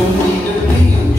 don't need to be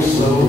I